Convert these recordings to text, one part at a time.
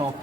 ตก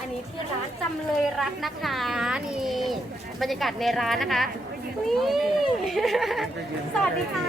อยนะคะอันนี้ที่ร้านจำเลยรักนะคะนี่บรรยากาศในร้านนะคะนี่สวัสดีค่ะ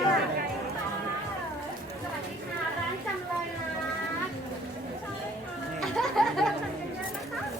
สวัสดีค่ะร้านจำเลยรัก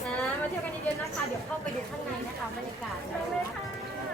อ่ามาเที่ยวกันเยอะๆนะคะ เดี๋ยวเข้าไปดูข้างในนะคะบรรยากาศนะคะ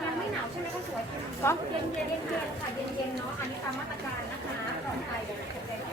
ยังไม่หนาวใช่ไหมคะสวยก็เย็นๆเย็นๆค่ะเย็นๆเนาะอันนี้ตามมาตรการนะคะปลอดภัยเดี๋ยวจะเป็น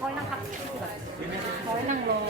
คอยนั่งพักคอยนั่งรอ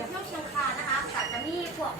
จะเที่ยวเชียงคานนะคะแต่จะมีพวก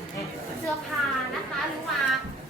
เสื้อผ้านะคะหรือว่า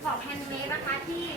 ของแฮนด์เมดนะคะที่